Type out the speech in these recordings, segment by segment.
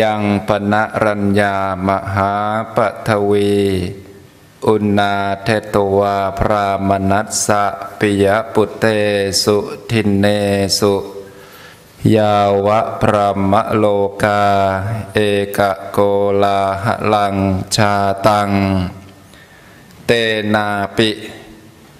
ยังปณรัญญามหาปทวี อุณาเทตวาพรามนัสสะปิยปุเตสุทินเนสุ ยาวะพรหมโลกา เอกโกลาหลังชาตัง เตนาปิ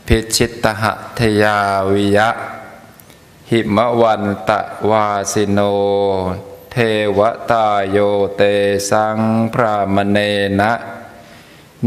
พิชิตหะทยาวิยะ หิมวันตะวาสิโน เทวตาโยเตสังพระมเนนะ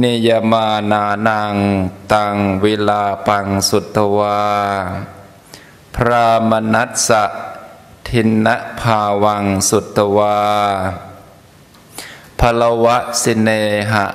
นิยมานานังตังวิลาปังสุตวา พระมนัสสะทินนภาวังสุตวาพลวะสิเนหะ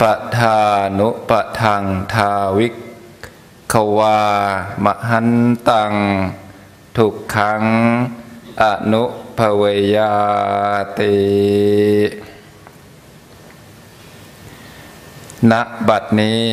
ปะทานุปะทังทาวิกขวามหันตัง ทุกขังอนุ ภเวยาติณบัดนี้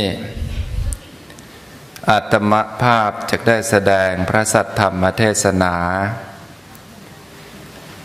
อัตมภาพจะได้แสดงพระสัทธรรมเทศนา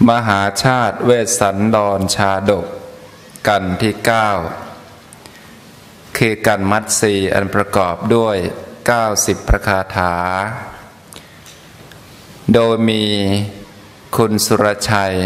มหาชาติเวสสันดรชาดก กันที่เก้าคือกันมัดสีอันประกอบด้วย 90 พระคาถา โดยมี คุณสุรชัย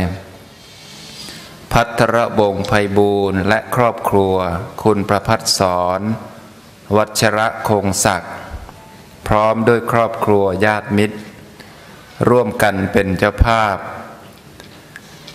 พัทรบงไพบูรณ์และครอบครัว คุณประพัฒสอนวัชระคงศักดิ์พร้อมด้วยครอบครัวญาติมิตร ร่วมกันเป็นเจ้าภาพ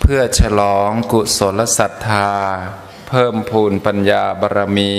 เพื่อฉลองกุศลศรัทธา เพิ่มพูนปัญญาบารมี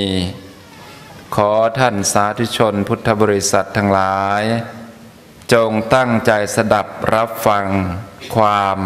ขอท่านสาธุชนพุทธบริษัททั้งหลาย จงตั้งใจสดับรับฟังความ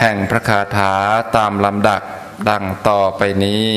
แห่งพระคาถาตามลำดับดังต่อไปนี้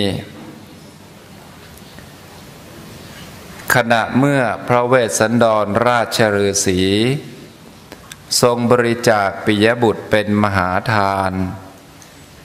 ขณะเมื่อพระเวสสันดรราชฤาษี ทรงบริจาคปิยบุตรเป็นมหาทาน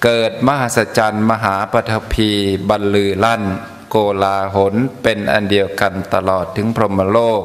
เกิดมหัศจรรย์มหาปฐพีบรรลือลั่น โกลาหนเป็นอันเดียวกันตลอดถึงพรหมโลก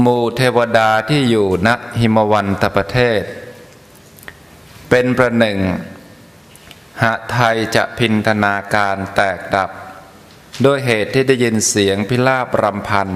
หมู่เทวดาที่อยู่ณหิมวันตประเทศ เป็นประหนึ่ง หะไทยจะพินธนาการแตกดับ ด้วยเหตุที่ได้ยินเสียงพิลาบรำพัน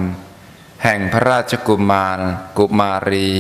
แห่งพระราชกุมารกุมารี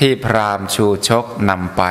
ที่พรามชูชกนำไป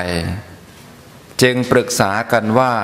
จึงปรึกษากันว่า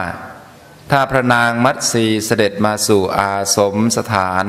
ถ้าพระนางมัตสีเสด็จมาสู่อาสมสถาน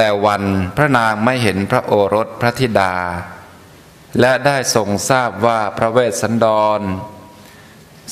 แต่วันพระนางไม่เห็นพระโอรสพระธิดา และได้ทรงทราบว่าพระเวสสันดร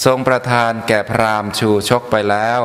ทรงประทานแก่พรามชูชกไปแล้ว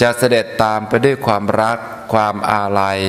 จะเสด็จตามไปด้วยความรักความอาลัย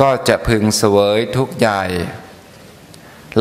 ก็จะพึงเสวยทุกใหญ่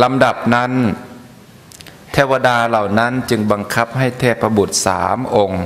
ลำดับนั้น เทวดาเหล่านั้นจึงบังคับให้เทพบุตรสามองค์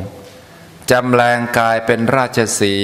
จำแรงกายเป็นราชสี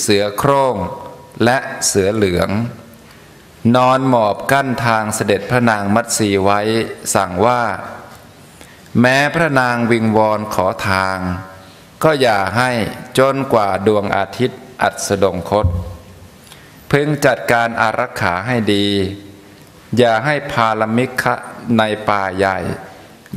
เสือโคร่ง และเสือเหลือง นอนหมอบกั้นทางเสด็จพระนางมัตสีไว้ สั่งว่า แม้พระนางวิงวอนขอทาง ก็อย่าให้จนกว่าดวงอาทิตย์อัดสดงคต พึงจัดการอารักขาให้ดี อย่าให้พาลมิกะในป่าใหญ่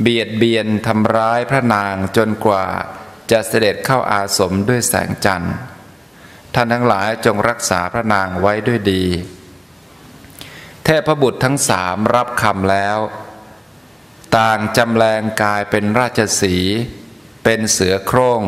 เบียดเบียนทำร้ายพระนางจนกว่าจะเสด็จเข้าอาสมด้วยแสงจันทร์ ท่านทั้งหลายจงรักษาพระนางไว้ด้วยดี เทพบุตรทั้งสามรับคำแล้ว ต่างจำแรงกายเป็นราชสี เป็นเสือโคร่ง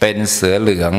เป็นเสือเหลือง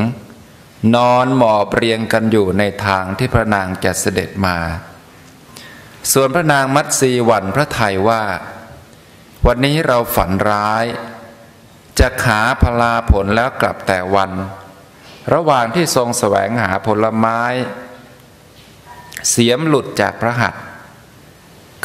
นอนหมอบเรียงกันอยู่ในทางที่พระนางจะเสด็จมา ส่วนพระนางมัตสีหวันพระไทยว่า วันนี้เราฝันร้ายจะขาพลาผลแล้วกลับแต่วัน ระหว่างที่ทรงแสวงหาผลไม้ เสียมหลุดจากพระหัตถ์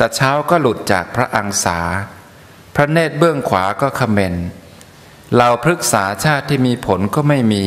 กระเช้าก็หลุดจากพระอังสา พระเนตรเบื้องขวาก็ขมเมนเราพฤกษาชาติที่มีผลก็ไม่มี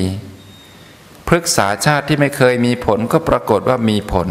พฤกษาชาติที่ไม่เคยมีผลก็ปรากฏว่ามีผล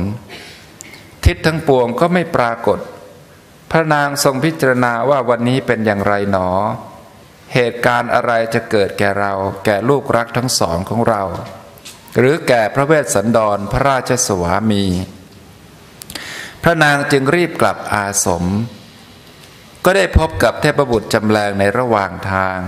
ทิศทั้งปวงก็ไม่ปรากฏ พระนางทรงพิจารณาว่าวันนี้เป็นอย่างไรหนอ เหตุการณ์อะไรจะเกิดแก่เรา แก่ลูกรักทั้งสองของเรา หรือแก่พระเวสสันดรพระราชสวามี พระนางจึงรีบกลับอาสม ก็ได้พบกับเทพบุตรจำแรงในระหว่างทาง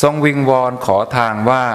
ทรงวิงวอนขอทางว่า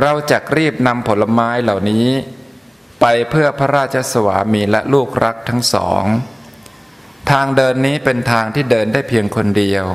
เราจะรีบนำผลไม้เหล่านี้ ไปเพื่อพระราชสวามีและลูกรักทั้งสอง ทางเดินนี้เป็นทางที่เดินได้เพียงคนเดียว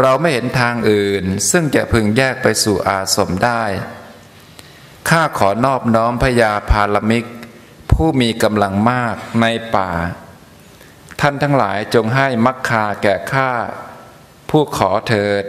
เราไม่เห็นทางอื่น ซึ่งจะพึงแยกไปสู่อาสมได้ ข้าขอนอบน้อมพญาพาลมิก ผู้มีกำลังมากในป่า ท่านทั้งหลายจงให้มักคาแก่ข้า ผู้ขอเถิด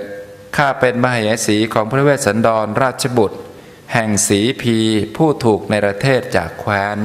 ข้าเป็นมเหสีของพระเวสสันดรราชบุตร แห่งสีพีผู้ถูกในประเทศจากแคว้น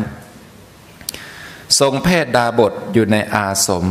ทรงเพศดาบทอยู่ในอาสม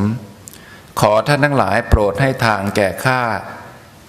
ขอท่านทั้งหลายโปรดให้ทางแก่ข้า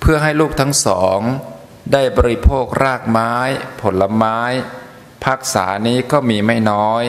เพื่อให้ลูกทั้งสอง ได้บริโภครากไม้ ผลไม้พักษานี้ก็มีไม่น้อย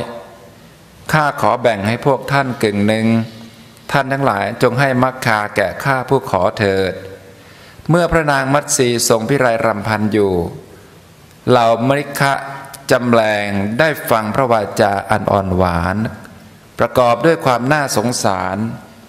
ข้าขอแบ่งให้พวกท่านกึ่งหนึ่ง ท่านทั้งหลายจงให้มักคาแก่ข้าผู้ขอเถิด เมื่อพระนางมัตสีทรงพิไรรำพันอยู่ เหล่ามริคะจำแรงได้ฟังพระวาจาอันอ่อนหวาน ประกอบด้วยความน่าสงสาร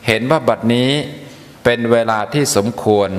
เห็นว่าบัดนี้เป็นเวลาที่สมควร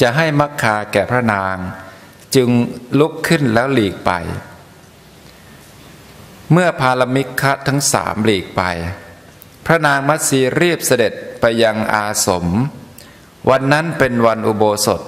จะให้มักคาแก่พระนาง จึงลุกขึ้นแล้วหลีกไป เมื่อพาลมิกคะทั้งสามหลีกไป พระนางมัตสีรีบเสด็จไปยังอาสม วันนั้นเป็นวันอุโบสถ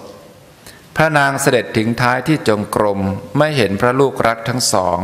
พระนางเสด็จถึงท้ายที่จงกรมไม่เห็นพระลูกรักทั้งสอง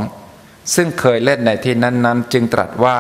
ซึ่งเคยเล่นในที่นั้นๆ จึงตรัสว่า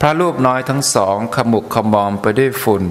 พระลูกน้อยทั้งสองขมุกขมอมไปด้วยฝุ่น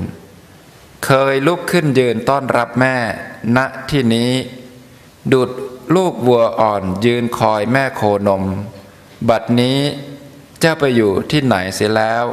เคยลุกขึ้นยืนต้อนรับแม่ ณที่นี้ ดุดลูกวัวอ่อนยืนคอยแม่โคนม บัดนี้เจ้าไปอยู่ที่ไหนเสียแล้ว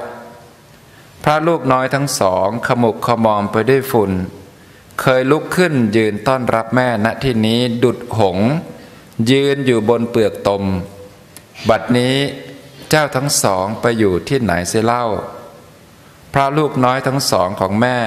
พระลูกน้อยทั้งสองขมุกขมอมไปด้วยฝุ่น เคยลุกขึ้นยืนต้อนรับแม่ณที่นี้ดุดหง ยืนอยู่บนเปลือกตม บัดนี้ เจ้าทั้งสองไปอยู่ที่ไหนเสียเล่า พระลูกน้อยทั้งสองของแม่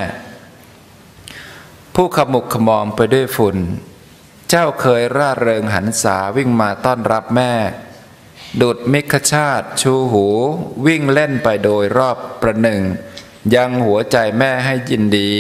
ผู้ขมุกขมอมไปด้วยฝุ่น เจ้าเคยร่าเริงหันษาวิ่งมาต้อนรับแม่ ดุดมิขชาติชูหู วิ่งเล่นไปโดยรอบประหนึ่ง ยังหัวใจแม่ให้ยินดี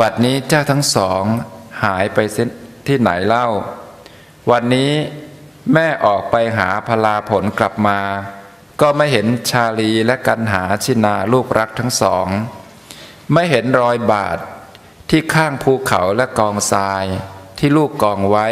บัดนี้เจ้าทั้งสองหายไปเส้นที่ไหนเล่า วันนี้ แม่ออกไปหาพลาผลกลับมา ก็ไม่เห็นชาลีและกันหาชินาลูกรักทั้งสอง ไม่เห็นรอยบาดที่ข้างภูเขาและกองทรายที่ลูกกองไว้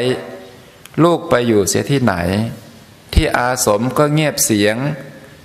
ลูกไปอยู่เสียที่ไหน ที่อาสมก็เงียบเสียง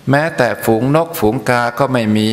แม้แต่ฝูงนกฝูงกาก็ไม่มี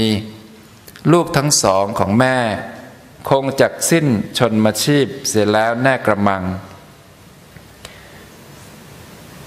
ลูกทั้งสองของแม่ คงจักสิ้นชนมาชีพเสียแล้วแน่กระมัง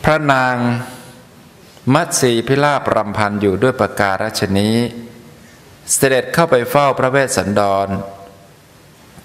พระนางมัตสีพิลาบรำพันอยู่ด้วยประการชนี้ เสด็จเข้าไปเฝ้าพระเวสสันดร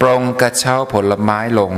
ปรงกระเช้าผลไม้ลง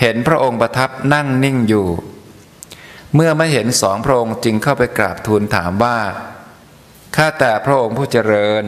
เห็นพระองค์ประทับนั่งนิ่งอยู่ เมื่อไม่เห็นสองพระองค์จึงเข้าไปกราบทูลถามว่า ข้าแต่พระองค์ผู้เจริญ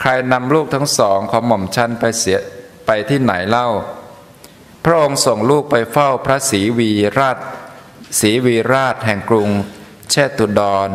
ใครนำลูกทั้งสองของหม่อมชันไปเสียไปที่ไหนเล่า พระองค์ส่งลูกไปเฝ้าพระศรีวีราช ศรีวีราชแห่งกรุงเชตุดร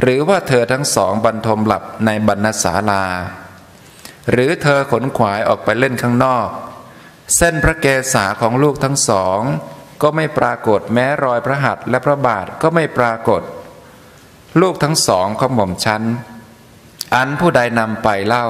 หรือว่าเธอทั้งสองบรรทมหลับในบรรณศาลา หรือเธอขนขวายออกไปเล่นข้างนอก เส้นพระเกศาของลูกทั้งสอง ก็ไม่ปรากฏแม้รอยพระหัตถ์และพระบาทก็ไม่ปรากฏ ลูกทั้งสองของหม่อมชันอันผู้ใดนำไปเล่า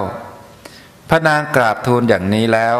พระนางกราบทูลอย่างนี้แล้ว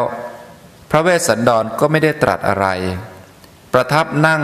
พระเวสสันดรก็ไม่ได้ตรัสอะไร ประทับนั่ง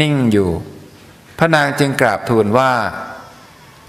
นิ่งอยู่ พระนางจึงกราบทูลว่า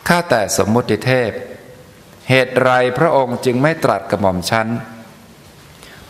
ข้าแต่สมมุติเทพ เหตุไรพระองค์จึงไม่ตรัสกับหม่อมฉัน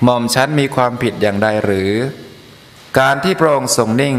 หม่อมฉันมีความผิดอย่างใดหรือ การที่พระองค์ทรงนิ่ง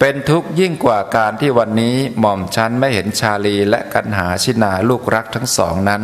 เป็นทุกข์ยิ่งกว่าการที่วันนี้หม่อมฉันไม่เห็นชาลีและกันหาชินาลูกรักทั้งสองนั้น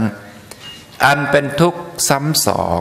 อันเป็นทุกข์ซ้ำสอง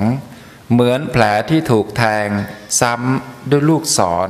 เหมือนแผลที่ถูกแทง ซ้ำด้วยลูกศร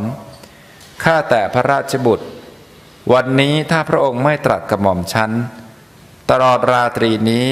ข้าแต่พระราชบุตร วันนี้ถ้าพระองค์ไม่ตรัสกับหม่อมฉัน ตลอดราตรีนี้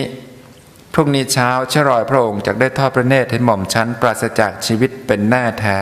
พรุ่งนี้เช้าชรอยพระองค์จะได้ทอดพระเนตรให้หม่อมชั้นปราศจากชีวิตเป็นแน่แท้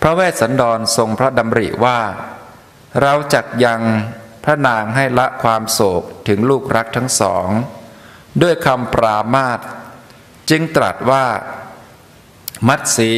พระเวสสันดรทรงพระดำริว่า เราจักยังพระนางให้ละความโศกถึงลูกรักทั้งสอง ด้วยคำปรามาสจึงตรัสว่า มัตสี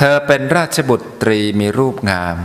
เธอเป็นราชบุตรีมีรูปงาม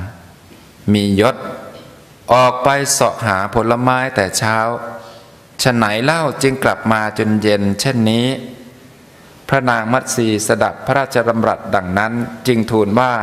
มียศ ออกไปเสาะหาผลไม้แต่เช้าฉไหนเล่าจึงกลับมาจนเย็นเช่นนี้ พระนางมัตสีสดับพระราชดำรัสดังนั้นจึงทูลว่า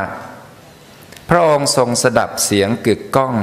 พระองค์ทรงสดับเสียงกึกก้อง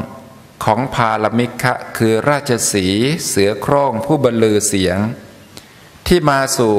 ของพาลมิคะคือราชสีเสือโคร่งผู้บรรลือเสียง ที่มาสู่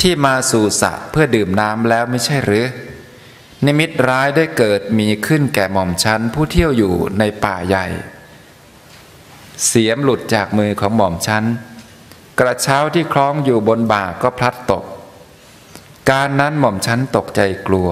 ที่มาสู่สระเพื่อดื่มน้ำแล้วไม่ใช่หรือ นิมิตร้ายได้เกิดมีขึ้นแก่หม่อมชั้นผู้เที่ยวอยู่ในป่าใหญ่ เสียมหลุดจากมือของหม่อมชั้น กระเช้าที่คล้องอยู่บนบ่าก็พลัดตก การนั้นหม่อมชั้นตกใจกลัว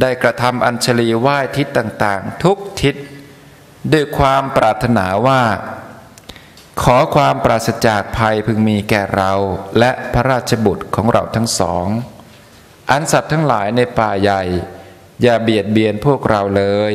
ได้กระทำอัญชลีไหว้ทิศต่างๆ ทุกทิศ ด้วยความปรารถนาว่า ขอความปราศจากภัยพึงมีแก่เรา และพระราชบุตรของเราทั้งสอง อันสัตว์ทั้งหลายในป่าใหญ่ อย่าเบียดเบียนพวกเราเลย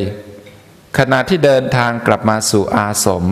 ขณะที่เดินทางกลับมาสู่อาสม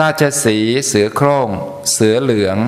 ราชสีเสือโคร่ง เสือเหลือง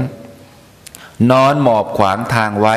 นอนหมอบขวางทางไว้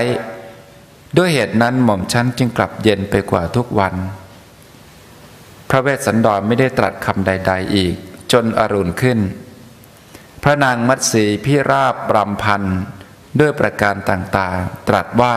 ด้วยเหตุนั้นหม่อมชั้นจึงกลับเย็นไปกว่าทุกวัน พระเวสสันดรไม่ได้ตรัสคำใด ๆ อีก จนอรุณขึ้น พระนางมัตสีพิราบรำพันด้วยประการต่างๆ ตรัสว่า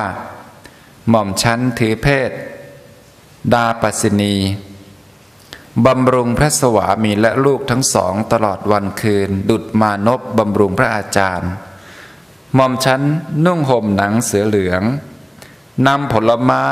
หม่อมชั้นถือเพศ ดาปสินีบำรุงพระสวามีและลูกทั้งสองตลอดวันคืน ดุดมานพบำรุงพระอาจารย์หม่อมชั้นนุ่งห่มหนังเสือเหลืองนำผลไม้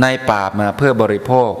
ในป่ามาเพื่อบริโภค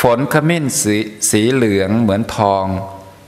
ฝนขมิ้นสสีเหลืองเหมือนทอง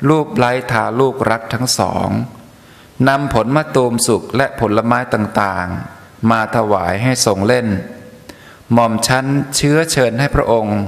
รูปไล้ทาลูกรักทั้งสองนำผลมะตูมสุกและผลไม้ต่างๆ มาถวายให้ทรงเล่น หม่อมชั้นเชื้อเชิญให้พระองค์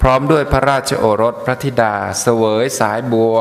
พร้อมด้วยพระราชโอรสพระธิดาเสวยสายบัว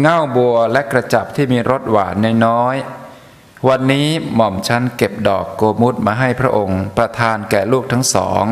เง่าบัวและกระจับที่มีรสหวานน้อยๆวันนี้หม่อมชั้นเก็บดอกโกมุตมาให้พระองค์ประทานแก่ลูกทั้งสอง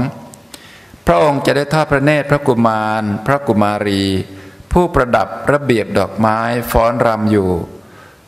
พระองค์จะได้ทอดพระเนตรพระกุมาร พระกุมารี ผู้ประดับระเบียบดอกไม้ฟ้อนรำอยู่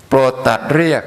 โปรดตัดเรียก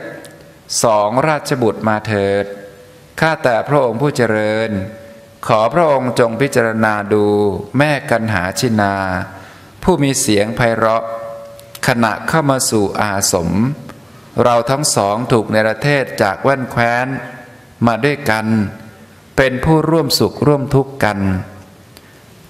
สองราชบุตรมาเถิด ข้าแต่พระองค์ผู้เจริญ ขอพระองค์จงพิจารณาดูแม่กันหาชินา ผู้มีเสียงไพเราะ ขณะเข้ามาสู่อาสม เราทั้งสองถูกในประเทศจากแว่นแคว้น มาด้วยกัน เป็นผู้ร่วมสุขร่วมทุกข์กัน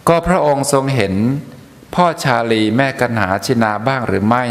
ก็พระองค์ทรงเห็น พ่อชาลีแม่กันหาชินาบ้างหรือไม่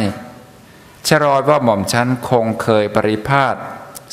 ชรอยว่าหม่อมชั้นคงเคยปริพาท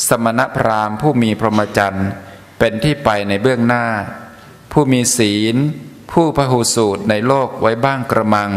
สมณพราหมณ์ผู้มีพรหมจรรย์เป็นที่ไปในเบื้องหน้า ผู้มีศีล ผู้พหูสูตรในโลกไว้บ้างกระมัง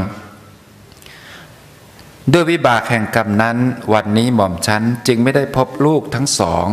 ด้วยวิบากแห่งกรรมนั้น วันนี้หม่อมชั้นจึงไม่ได้พบลูกทั้งสอง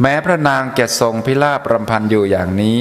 แม้พระนางแกทรงพิลาบรำพันอยู่อย่างนี้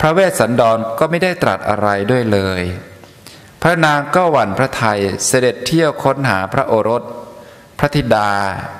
พระเวสสันดรก็ไม่ได้ตรัสอะไรด้วยเลย พระนางก็หวั่นพระไทยเสด็จเที่ยวค้นหาพระโอรส พระธิดา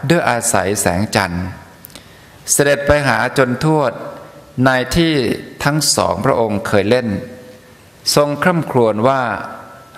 ด้วยอาศัยแสงจันทร์ เสด็จไปหาจนทวดในที่ทั้งสองพระองค์เคยเล่น ทรงคร่ำครวญว่า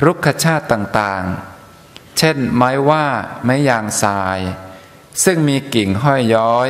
รุกขชาติต่างๆ เช่นไม้ว่าไม้ยางทราย ซึ่งมีกิ่งห้อยย้อย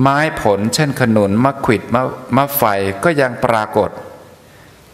ไม้ผลเช่นขนุนมะขิดมะมะไฟก็ยังปรากฏ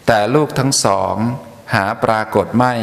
แต่ลูกทั้งสอง หาปรากฏไม่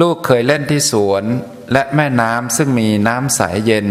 ลูกเคยเล่นที่สวนและแม่น้ำซึ่งมีน้ำใสเย็น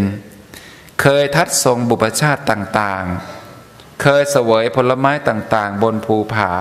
เคยทัดทรงบุปชาติต่างๆ เคยเสวยผลไม้ต่างๆ บนภูผา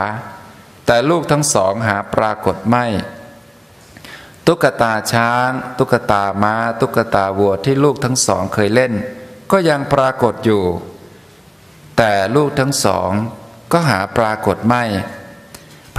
แต่ลูกทั้งสองหาปรากฏไม่ ตุ๊กตาช้าง ตุ๊กตาม้า ตุ๊กตาวัวที่ลูกทั้งสองเคยเล่น ก็ยังปรากฏอยู่ แต่ลูกทั้งสองก็หาปรากฏไม่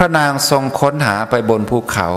พระนางทรงค้นหาไปบนภูเขา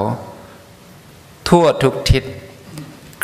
ทั่วทุกทิศ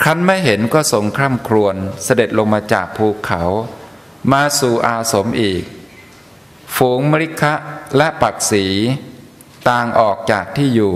ครั้นไม่เห็นก็ทรงคร่ำครวญเสด็จลงมาจากภูเขา มาสู่อาสมอีก ฝูงมริคะและปักสีต่างออกจากที่อยู่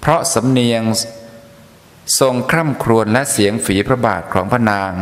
เพราะสำเนียงทรงคร่ำครวญและเสียงฝีพระบาทของพระนาง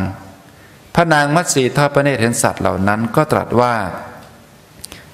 พระนางมัตสีทอดพระเนตรเห็นสัตว์เหล่านั้นก็ตรัสว่า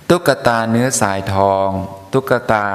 ตุ๊กตาเนื้อสายทอง ตุ๊กตา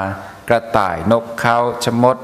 กระต่ายนกเขาชมด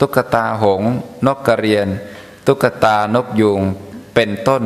ตุ๊กตาหง นกกระเรียน ตุ๊กตานกยุงเป็นต้น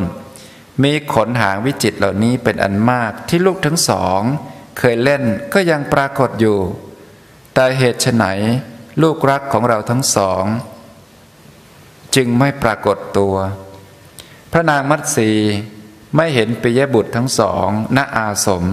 มีขนหางวิจิตเหล่านี้เป็นอันมากที่ลูกทั้งสอง เคยเล่นก็ยังปรากฏอยู่ แต่เหตุไฉนลูกรักของเราทั้งสอง จึงไม่ปรากฏตัว พระนางมัตสีไม่เห็นปิยบุตรทั้งสองณอาสม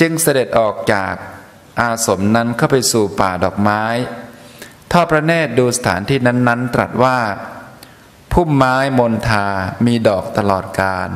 จึงเสด็จออกจาก อาสมนั้นเข้าไปสู่ป่าดอกไม้ทอดพระเนตรดูสถานที่นั้น ๆ ตรัสว่าพุ่มไม้มนทามีดอกตลอดกาล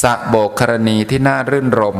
สะโบกครณีที่น่ารื่นรม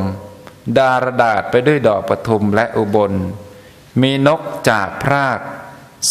ดารดาษไปด้วยดอกปทุมและอุบล มีนกจากพราก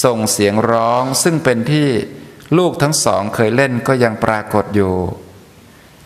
ส่งเสียงร้องซึ่งเป็นที่ลูกทั้งสองเคยเล่นก็ยังปรากฏอยู่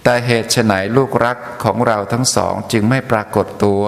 แต่เหตุไฉนลูกรักของเราทั้งสองจึงไม่ปรากฏตัว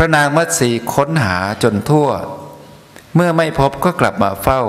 ระนางมัตสีค้นหาจนทั่ว เมื่อไม่พบก็กลับมาเฝ้า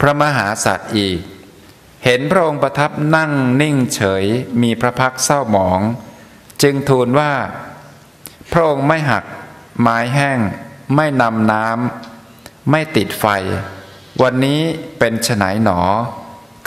พระมหาสัตว์อีก เห็นพระองค์ประทับนั่งนิ่งเฉยมีพระพักเศร้าหมอง จึงทูลว่า พระองค์ไม่หัก ไม้แห้ง ไม่นำน้ำไม่ติดไฟ วันนี้เป็นฉไนหนอ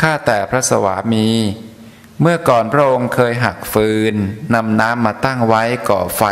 ข้าแต่พระสวามี เมื่อก่อนพระองค์เคยหักฟืนนำน้ำมาตั้งไว้ก่อไฟ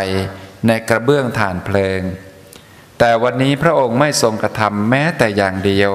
ในกระเบื้องฐานเพลิง แต่วันนี้พระองค์ไม่ทรงกระทำแม้แต่อย่างเดียว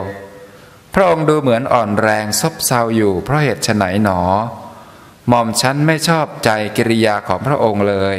พระองค์ดูเหมือนอ่อนแรงซบเซาอยู่เพราะเหตุฉไนหนอหม่อมฉันไม่ชอบใจกิริยาของพระองค์เลย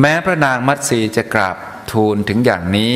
แม้พระนางมัตสีจะกราบทูลถึงอย่างนี้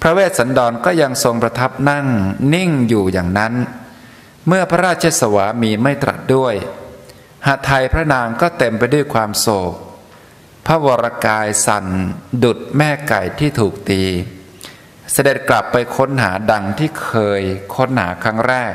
พระเวสสันดรก็ยังทรงประทับนั่งนิ่งอยู่อย่างนั้น เมื่อพระราชสวามีไม่ตรัสด้วย หาไทยพระนางก็เต็มไปด้วยความโศก พระวรกายสั่นดุดแม่ไก่ที่ถูกตี เสด็จกลับไปค้นหาดังที่เคยค้นหาครั้งแรก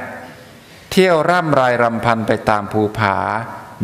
เที่ยวร่ำรายรำพันไปตามภูผา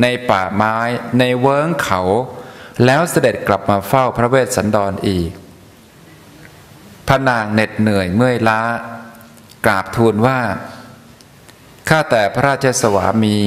ในป่าไม้ในเวิ้งเขา แล้วเสด็จกลับมาเฝ้าพระเวสสันดรออีก พระนางเหน็ดเหนื่อยเมื่อยล้ากราบทูลว่า ข้าแต่พระราชสวามี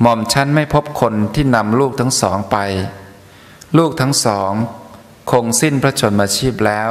หม่อมฉันไม่พบคนที่นำลูกทั้งสองไป ลูกทั้งสอง คงสิ้นพระชนมาชีพแล้ว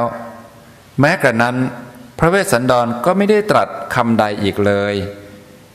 แม้กระนั้น พระเวสสันดรก็ไม่ได้ตรัสคำใดอีกเลย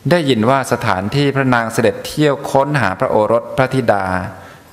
ได้ยินว่าสถานที่พระนางเสด็จเที่ยวค้นหาพระโอรสพระธิดา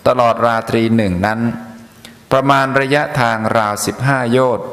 ตลอดราตรีหนึ่งนั้น ประมาณระยะทางราวสิบห้าโยชน์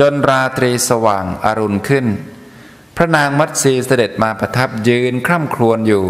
จนราตรีสว่างอารุณขึ้น พระนางมัตสีเสด็จมาประทับยืนคร่ำครวญอยู่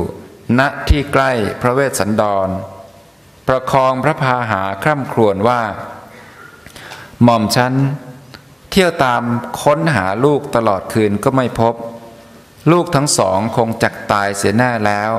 ณที่ใกล้พระเวสสันดร ประคองพระพาหาคร่ำครวญว่า หม่อมฉันเที่ยวตามค้นหาลูกตลอดคืนก็ไม่พบ ลูกทั้งสองคงจักตายเสียแน่แล้ว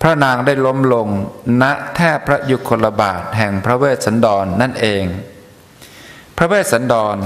พระนางได้ล้มลงณแทบพระยุคลบาทแห่งพระเวสสันดรนนั่นเอง พระเวสสันดร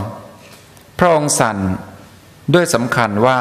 พระองค์สั่น ด้วยสำคัญว่า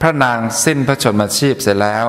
พระนางสิ้นพระชนมาชีพเสร็จแล้ว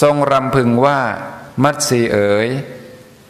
ทรงรำพึงว่ามัตสีเอ๋ย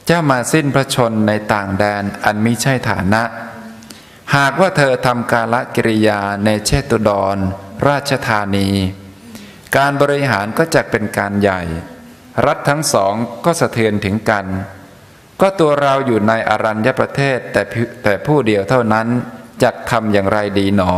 เจ้ามาสิ้นพระชนในต่างแดนอันมิใช่ฐานะ หากว่าเธอทำกาลกิริยาในเชตุดร ราชธานี การบริหารก็จะเป็นการใหญ่ รัฐทั้งสองก็สะเทือนถึงกัน ก็ตัวเราอยู่ในอรัญญประเทศแต่แต่ผู้เดียวเท่านั้นจะทำอย่างไรดีหนอ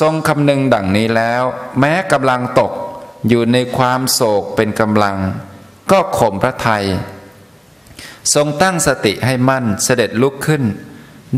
ทรงคำนึงดังนี้แล้ว แม้กำลังตกอยู่ในความโศกเป็นกำลัง ก็ข่มพระไทย ทรงตั้งสติให้มั่นเสด็จลุกขึ้น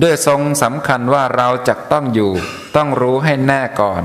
ด้วยทรงสำคัญว่าเราจะต้องอยู่ ต้องรู้ให้แน่ก่อน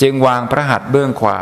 จึงวางพระหัตถ์เบื้องขวา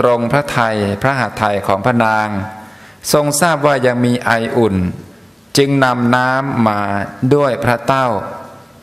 ตรงพระไทยพระหัตถ์ไทยของพระนาง ทรงทราบว่ายังมีไออุ่น จึงนำน้ำมาด้วยพระเต้า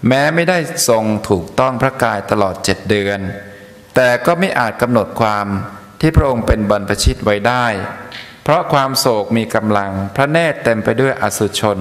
แม้ไม่ได้ทรงถูกต้องพระกายตลอดเจ็ดเดือน แต่ก็ไม่อาจกำหนดความที่พระองค์เป็นบรรพชิตไว้ได้ เพราะความโศกมีกำลังพระเนตรเต็มไปด้วยอสุชน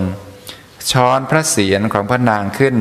ช้อนพระเศียรของพระนางขึ้น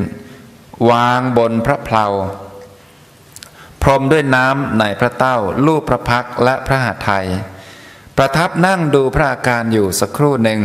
วางบนพระเพลาพรมด้วยน้ำในพระเต้าลูบพระพักและพระหัตถ์ไทย ประทับนั่งดูพระอาการอยู่สักครู่หนึ่ง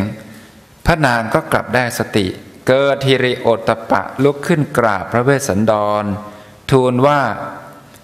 พระนางก็กลับได้สติ เกิดทิริโอตปะลุกขึ้นกราบพระเวสสันดร ทูลว่า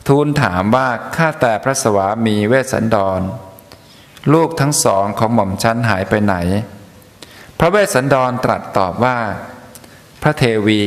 ทูลถามว่าข้าแต่พระสวามีเวสสันดร ลูกทั้งสองของหม่อมชั้นหายไปไหน พระเวสสันดรตรัสตอบว่า พระเทวี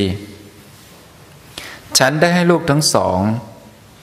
ฉันได้ให้ลูกทั้งสอง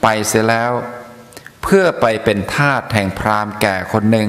ไปเสียแล้ว เพื่อไปเป็นทาสแห่งพราหมณ์แก่คนหนึ่ง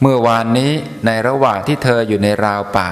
เมื่อวานนี้ในระหว่างที่เธออยู่ในราวป่า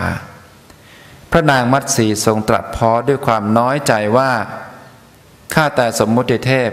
พระนางมัตสีทรงตรัสพอด้วยความน้อยใจว่าข้าแต่สมมุติเทพ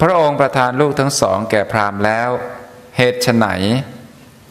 พระองค์ประทานลูกทั้งสองแก่พรามแล้ว เหตุไหน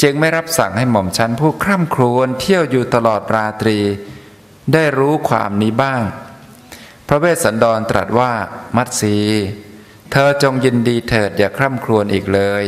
จึงไม่รับสั่งให้หม่อมชั้นผู้คร่ำครวญเที่ยวอยู่ตลอดราตรี ได้รู้ความนี้บ้าง พระเวสสันดรตรัสว่ามัตสี เธอจงยินดีเถิดอย่าคร่ำครวญอีกเลย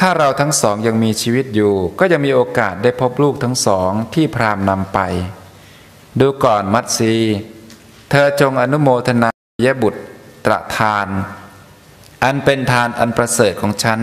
ถ้าเราทั้งสองยังมีชีวิตอยู่ ก็จะมีโอกาสได้พบลูกทั้งสองที่พรามนำไป ดูก่อนมัตสีเธอจงอนุโมทนายบุตรตรทาน อันเป็นทานอันประเสริฐของฉัน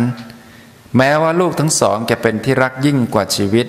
แม้ว่าลูกทั้งสองจะเป็นที่รักยิ่งกว่าชีวิต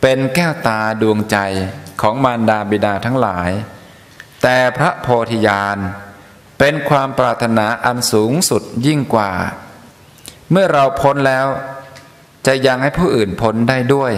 เป็นแก้วตาดวงใจของมารดาบิดาทั้งหลาย แต่พระโพธิญาณเป็นความปรารถนาอันสูงสุดยิ่งกว่า เมื่อเราพ้นแล้ว จะยังให้ผู้อื่นพ้นได้ด้วย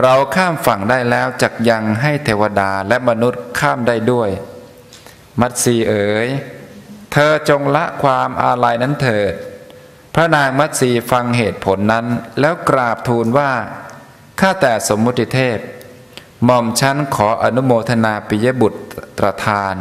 เราข้ามฝั่งได้แล้วจักยังให้เทวดาและมนุษย์ข้ามได้ด้วย มัตสีเอ๋ย เธอจงละความอาลัยนั้นเถิด พระนางมัตสีฟังเหตุผลนั้นแล้วกราบทูลว่า ข้าแต่สมมุติเทพ หม่อมชั้นขออนุโมทนาปิยบุตรตรทาน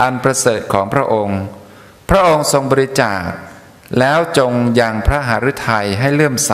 อันประเสริฐของพระองค์ พระองค์ทรงบริจาค แล้วจงยังพระหฤทัยให้เลื่อมใส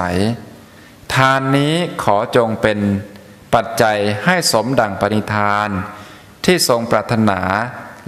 ทานนี้ขอจงเป็นปัจจัยให้สมดังปณิธาน ที่ทรงปรารถนา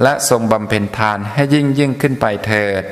และทรงบำเพ็ญทานให้ยิ่งยิ่งขึ้นไปเถิด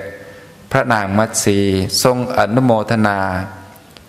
พระนางมัตสีทรงอนุโมทนา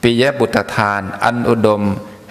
ปิยบุตรทานอันอุดม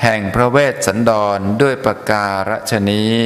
แห่งพระเวสสันดรด้วยประการฉนี้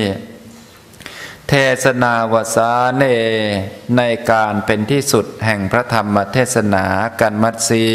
เทศนาวสาเน ในการเป็นที่สุดแห่งพระธรรมเทศนากันมัตสี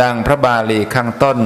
ดังพระบาลีข้างต้น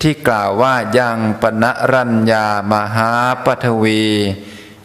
ที่กล่าวว่ายังปณรัญญามหาปทวี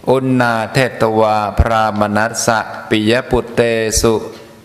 อุณาเทตวาพรามนัสสะปิยปุตเตสุ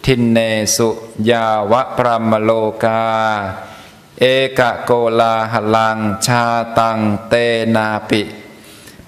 ทินเนสุ ยาวะพรามโลกา เอกะโกลาหลังชาตังเตนาปิ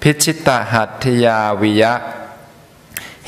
พิชิตหัตถยาวิยะ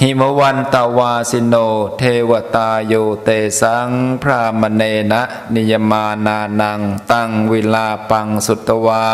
หิมวันตาวาสิโน เทวตาโยเตสังพรามเนนะ นิยมานานัง ตังวิลาปังสุตวา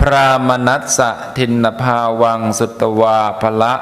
พรามนัสสะทินภาวังสุตวาภละ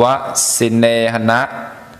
วะสินเนหนะ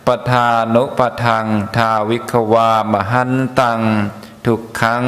ปทานุปทัง ทาวิความหันตัง ทุกขัง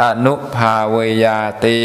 อนุภาเวยาติ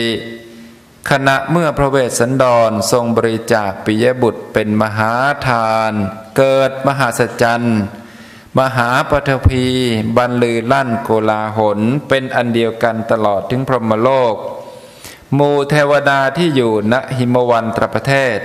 ขณะเมื่อพระเวสสันดรทรงบริจาคปิยบุตรเป็นมหาทาน เกิดมหาสัจจันมหาปฐพีบรรลือลั่นโกลาหนเป็นอันเดียวกันตลอดถึงพรหมโลกมูเทวดาที่อยู่ณหิมวันตรประเทศ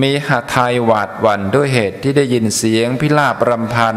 มีหาไทยหวาดหวั่นด้วยเหตุที่ได้ยินเสียงพิลาบรำพัน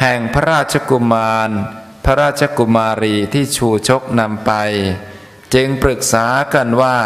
แห่งพระราชกุมาร พระราชกุมารีที่ชูชกนำไป จึงปรึกษากันว่า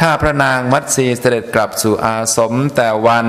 ถ้าพระนางมัตสีเสด็จกลับสู่อาสมแต่วัน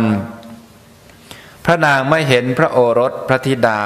พระนางไม่เห็นพระโอรสพระธิดา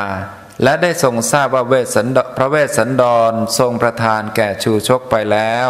และได้ทรงทราบว่าเวสสันพระเวสสันดรทรงประทานแก่ชูชกไปแล้ว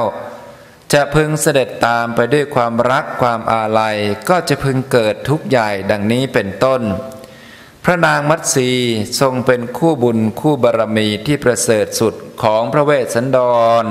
จะพึงเสด็จตามไปด้วยความรักความอาลัยก็จะพึงเกิดทุกข์ใหญ่ดังนี้เป็นต้นพระนางมัตสีทรงเป็นคู่บุญคู่บารมีที่ประเสริฐสุดของพระเวสสันดร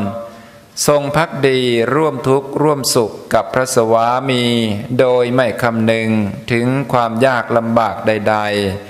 ทรงพักดีร่วมทุกข์ร่วมสุขกับพระสวามี โดยไม่คำนึงถึงความยากลำบากใด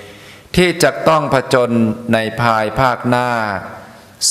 ๆ ที่จะต้องผจญในภายภาคหน้า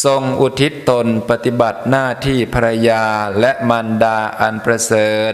ทรงอุทิศตนปฏิบัติหน้าที่ภรยาและมารดาอันประเสริฐ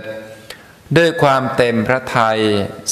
ด้วยความเต็มพระทัย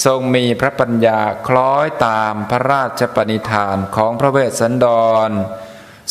ทรงมีพระปัญญาคล้อยตามพระราชปณิธานของพระเวสสันดร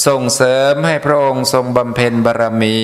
ส่งเสริมให้พระองค์ทรงบำเพ็ญบารมี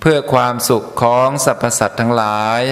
เพื่อความสุขของสรรพสัตว์ทั้งหลาย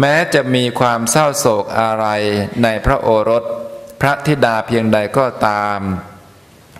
แม้จะมีความเศร้าโศกอะไรในพระโอรส พระธิดาเพียงใดก็ตาม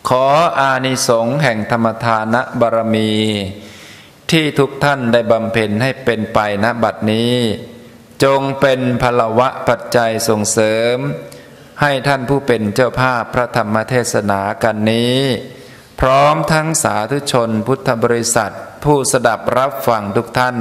ขออานิสงส์แห่งธรรมทานบารมี ที่ทุกท่านได้บำเพ็ญให้เป็นไปณบัดนี้ จงเป็นพลวะปัจจัยส่งเสริม ให้ท่านผู้เป็นเจ้าภาพพระธรรมเทศนากันนี้ ร้อมทั้งสาธุชนพุทธบริษัท ผู้สดับรับฟังทุกท่าน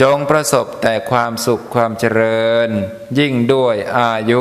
จงประสบแต่ความสุขความเจริญ ยิ่งด้วยอายุ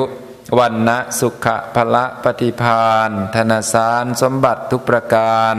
วันนะสุขะพละปฏิพานธนาสารสมบัติทุกประการ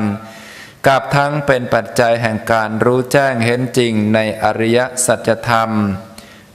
กับทั้งเป็นปัจจัยแห่งการรู้แจ้งเห็นจริงในอริยสัจธรรม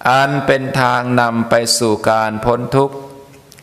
อันเป็นทางนำไปสู่การพ้นทุกข์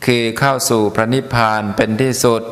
คือเข้าสู่พระนิพพานเป็นที่สุด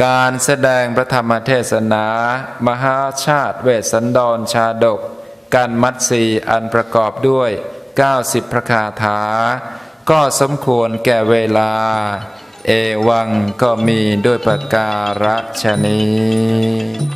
การแสดงพระธรรมเทศนา มหาชาติเวสันดรชาดก การมัดสีอันประกอบด้วย 90 พระคาถา ก็สมควรแก่เวลา เอวังก็มีด้วยประการฉนี้